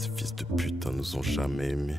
Ces fils de putain nous ont jamais aimés.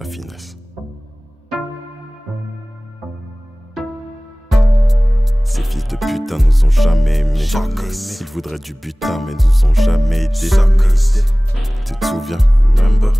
La finesse. Ces fils de putain nous ont jamais aimés. Ils voudraient du butin, mais nous ont jamais aidés. Tu te souviens? Remember?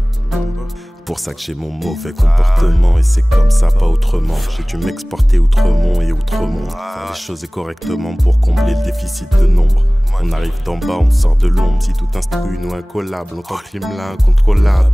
Pour ça que j'ai mon mauvais comportement et c'est comme ça, pas autrement. J'ai dû m'exporter outremont et outremont. Faire les choses correctement pour combler le déficit de nombre. On arrive d'en bas, on sort de l'ombre. Si tout instruit nous incollable, on t'enclime l'incontrôlable.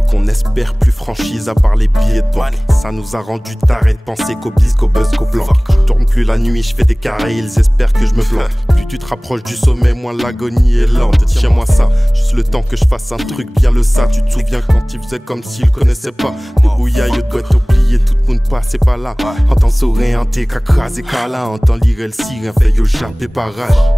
Et qu'on espère plus franchise à part les billets de banque. Ça nous a rendu taré de penser qu'au bis, qu'au buzz, qu'au blanc. Je tourne plus la nuit, je fais des carrés, ils espèrent que je me plante. Plus tu te rapproches du sommet, moins l'agonie est lente. Tiens-moi ça, juste le temps que je fasse un truc bien le ça. Tu te souviens quand il faisait comme s'il connaissait pas. Des bouillailles de oublié oubliées, tout le monde passait pas là. Entends s'orienter, cracraser cala. Entends lire le cire, fait yo jappé par rage.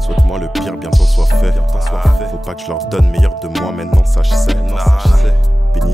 Souhaite-moi le pire, bientôt soit fait. Faut pas que je leur donne meilleur de moi, maintenant sais. Béni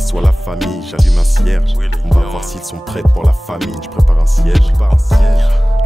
soit la famille, j'allume un cierge. On va voir s'ils sont prêts pour la famine. Je prépare un siège.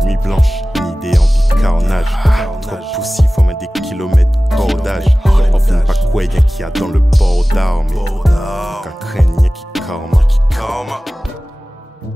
Nuit blanche, une idée, envie de carnage. Trop de poussif, faut mettre des kilomètres cordage. On filme pas quoi, y'a qui a dans le port d'armes? Qu'à craigne, y'a qui karma.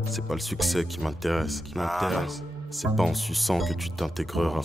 C'est pas le succès qui m'intéresse, qui m'intéresse. C'est pas en suçant que tu t'intégreras.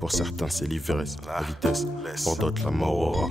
Pour certains, c'est l'ivresse, la vitesse. Pour d'autres, la mort aura.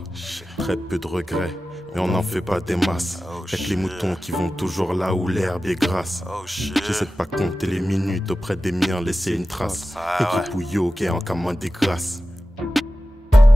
Très peu de regrets, mais on n'en fait pas des masses. Que les moutons qui vont toujours là où l'herbe est grasse. J'essaie de pas compter les minutes auprès des miens, laisser une trace. Et pouillot, qui est en camin des grâces.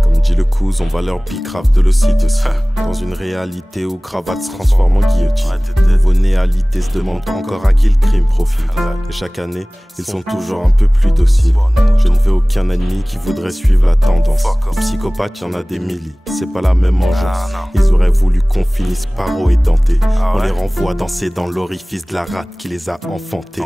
Comme dit le cousin, on va leur bicrave de l'ocyte aussi. Dans une réalité où cravate se transforme en guillotine. Nouveau-néalité se demande encore à qui le crime profite. Et chaque année, ils sont toujours un peu plus dociles. Je ne veux aucun ennemi qui voudrait suivre la tendance. Les psychopathes, y en a des milliers, c'est pas la même engeance. Ils auraient voulu qu'on finisse paro et denté. On les renvoie danser dans l'orifice de la rate qui les a enfantés.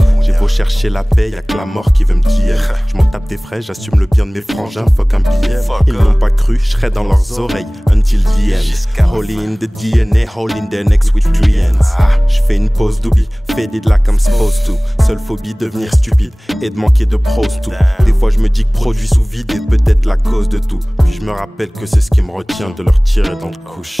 J'ai beau chercher la paix, y'a que la mort qui veut me guiller. Je m'en tape des frais, j'assume le bien de mes frangins, fuck un billet. Ils n'ont pas cru, je serai dans leurs oreilles until the end. In the DNA, hole in the next with three ends. Je fais une pause doobie, faded like I'm supposed to. Seule phobie, devenir stupide et de manquer de prose tout. Des fois, je me dis que produit sous vide est peut-être la cause de tout. Puis je me rappelle que c'est ce qui me retient de leur tirer dans le couche.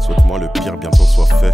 Souhaite-moi le pire, bientôt soit fait.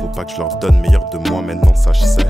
Faut pas que je leur donne meilleur de moi, maintenant ça je sais.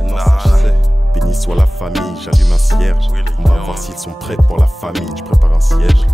Béni soit la famille, j'allume un cierge. On va voir s'ils sont prêts pour la famine. Je prépare un siège.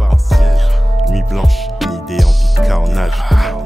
Nuit blanche, une idée, envie de carnage.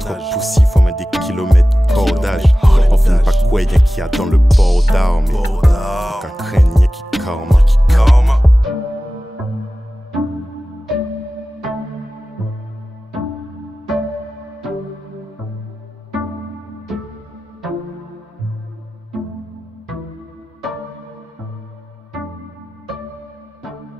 Trop de poussif, faut mettre des kilomètres cordage. On filme pas quoi, y'a qui a dans le port d'armes.